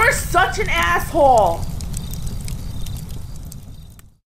You're such an asshole.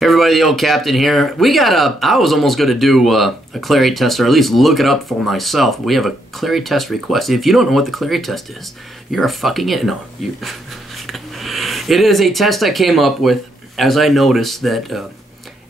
Everybody, the old captain here. We got a. I was almost going to do uh, a Clarey test, or at least look it up for myself. We have a Clarey test request. If you don't know what the Clarey test is, you're a fucking it. No, you. it is a test I came up with as I noticed that uh,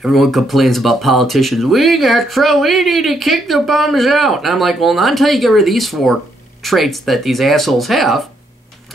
everyone complains about politicians. We got trouble. We need to kick the bums out. And I'm like, well, not until you get rid of these four traits that these assholes have,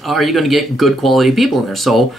are you going to get good quality people in there. So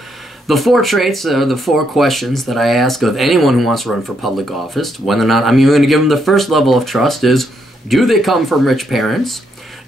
the four traits are the four questions that I ask of anyone who wants to run for public office. Whether or not I'm even going to give them the first level of trust is do they come from rich parents?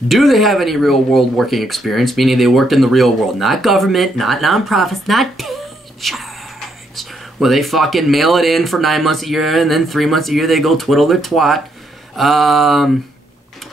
Do they have any real world working experience, meaning they worked in the real world, not government, not nonprofits, not teachers, where they fucking mail it in for nine months a year and then three months a year they go twiddle their twat. Um,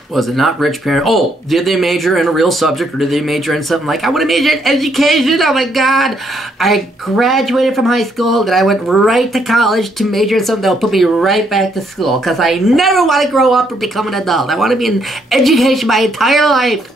was it not rich parent? Oh, did they major in a real subject or did they major in something like I want to major in education? Oh my god, I graduated from high school and I went right to college to major in something that'll put me right back to school because I never want to grow up or become an adult. I want to be in education my entire life.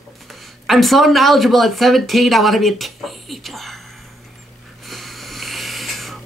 I'm so knowledgeable at 17. I want to be a teacher.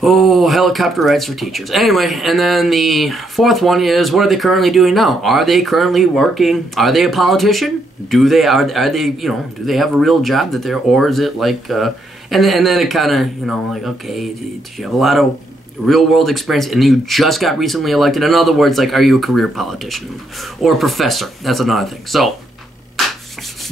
Oh, helicopter rides for teachers. Anyway, and then the fourth one is what are they currently doing now? Are they currently working? Are they a politician? Do they are are they you know do they have a real job that they're or is it like uh, and then, and then it kind of you know like okay do you have a lot of real world experience and you just got recently elected? In other words, like are you a career politician or a professor? That's another thing. So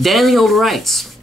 Daniel writes,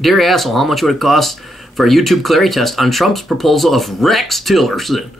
dear asshole, how much would it cost? For a YouTube clarity test on Trump's proposal of Rex Tillerson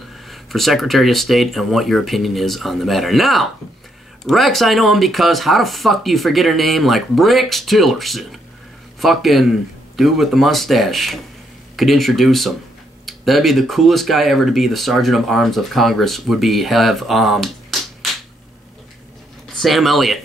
for Secretary of State and what your opinion is on the matter. Now, Rex, I know him because how the fuck do you forget her name like Rex Tillerson? Fucking dude with the mustache. Could introduce him. That'd be the coolest guy ever to be the Sergeant of Arms of Congress. Would be have um, Sam Elliott.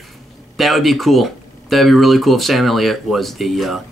That would be cool. That'd be really cool if Sam Elliott was the uh,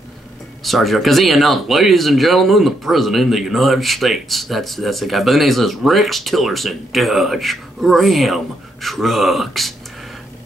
Sergeant, because he announced, "Ladies and gentlemen, the President of the United States." That's that's the guy. But then he says, "Rex Tillerson, Dodge, Ram, trucks."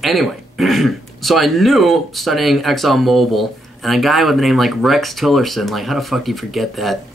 Anyway, so I knew studying ExxonMobil and a guy with a name like Rex Tillerson. Like, how the fuck do you forget that?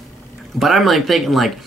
But I'm like thinking, like,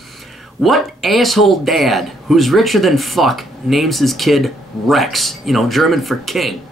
what asshole dad who's richer than fuck names his kid Rex? You know, German for king.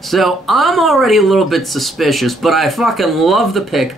So I'm already a little bit suspicious, but I fucking love the pick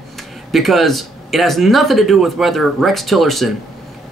because it has nothing to do with whether Rex Tillerson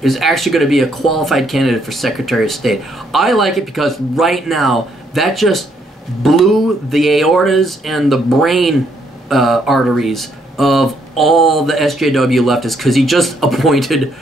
is actually going to be a qualified candidate for Secretary of State. I like it because right now that just blew the aortas and the brain uh, arteries of all the SJW leftists because he just appointed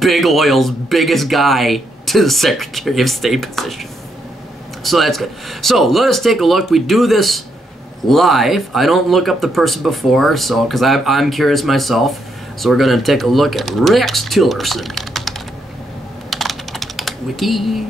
Big Oil's biggest guy to the Secretary of State position. So that's good. So let us take a look. We do this live. I don't look up the person before, so because I'm curious myself. So we're going to take a look at Rex Tillerson. Wiki.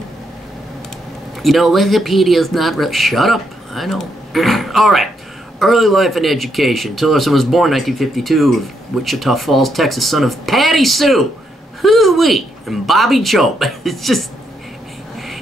You know, Wikipedia is not real. Shut up. I know. All right. Early life and education. Tillerson was born 1952, of Wichita Falls, Texas, son of Patty Sue, Hoo-wee, and Bobby Joe. It's just,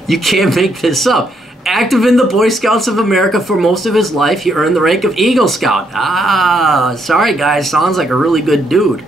you can't make this up. Active in the Boy Scouts of America for most of his life, he earned the rank of Eagle Scout. Ah, sorry guys, sounds like a really good dude.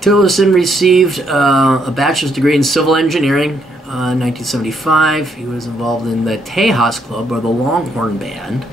Tillerson received uh, a bachelor's degree in civil engineering uh, in 1975. He was involved in the Tejas Club or the Longhorn Band.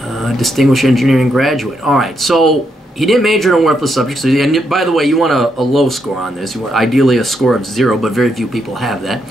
Uh, distinguished engineering graduate. All right, so he didn't major in worthless subjects. So, and by the way, you want a, a low score on this. You want ideally a score of zero, but very few people have that.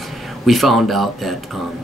We found out that um,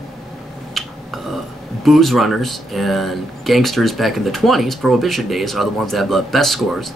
booze runners and gangsters back in the 20s, Prohibition days, are the ones that have the best scores.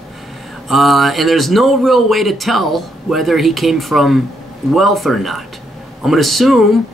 Uh, and there's no real way to tell whether he came from wealth or not. I'm going to assume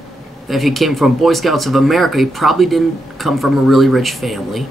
that if he came from Boy Scouts of America, he probably didn't come from a really rich family.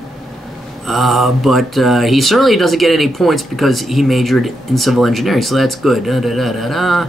Uh, but uh, he certainly doesn't get any points because he majored in civil engineering, so that's good. Da, da, da, da.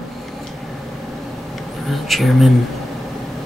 Chairman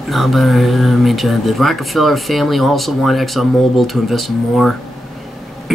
no, but I mean, the Rockefeller family also want ExxonMobil to invest more.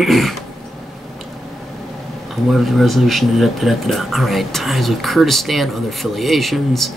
what the resolution? Da, da, da. All right, ties with Kurdistan, other affiliations.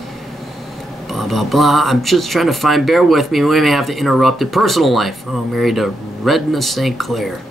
Blah blah blah. I'm just trying to find. Bear with me. We may have to interrupt it. Personal life. Oh, married to Renda St. Clair.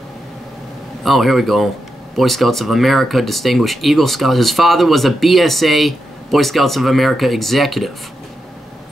Oh, here we go. Boy Scouts of America, Distinguished Eagle Scout. His father was a BSA, Boy Scouts of America executive.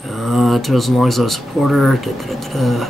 Uh, as long as I was a supporter. Da, da, da,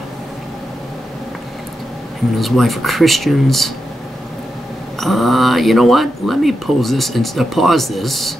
Him and his wife are Christians. Uh, you know what? Let me pause this and uh, pause this.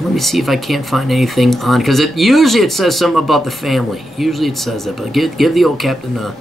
Let me see if I can't find anything on because it usually it says something about the family. Usually it says that, but give give the old captain a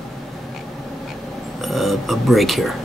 a, a break here.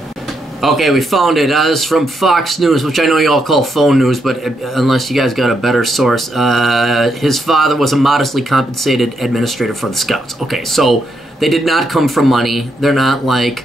Okay, we found it. Uh, this is from Fox News, which I know you all call phone news, but uh, unless you guys got a better source, uh, his father was a modestly compensated administrator for the Scouts. Okay, so they did not come from money. They're not like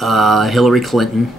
uh, Hillary Clinton.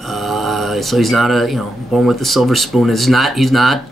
Uh, so he's not a you know born with a silver spoon. He's not he's not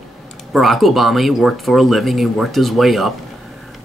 Barack Obama. He worked for a living. He worked his way up.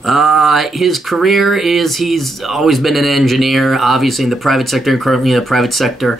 Uh, his career is he's always been an engineer, obviously in the private sector and currently in the private sector.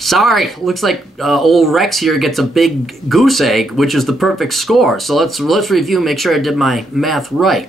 Sorry, looks like uh, old Rex here gets a big goose egg, which is the perfect score. So let's let's review, make sure I did my math right.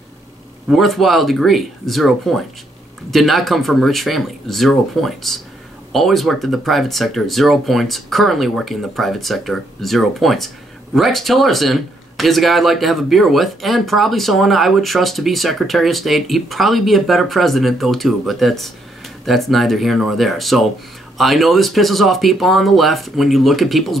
Worthwhile degree, zero points. Did not come from rich family, zero points. Always worked in the private sector, zero points. Currently working in the private sector, zero points. Rex Tillerson is a guy I'd like to have a beer with, and probably someone I would trust to be Secretary of State. He'd probably be a better president though too, but that's that's neither here nor there. So I know this pisses off people on the left when you look at people's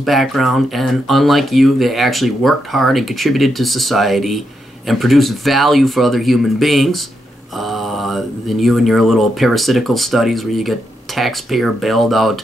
background, and unlike you, they actually worked hard and contributed to society and produced value for other human beings. Uh, than you and your little parasitical studies where you get taxpayer bailed out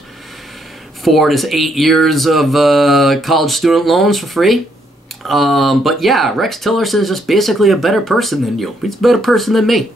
four to eight years of uh, college student loans for free. Um, but yeah, Rex Tillerson is just basically a better person than you. He's a better person than me.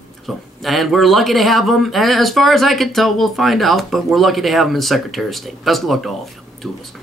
And we're lucky to have him. As far as I can tell, we'll find out. But we're lucky to have him as Secretary of State. Best of luck to all of you. Toodles.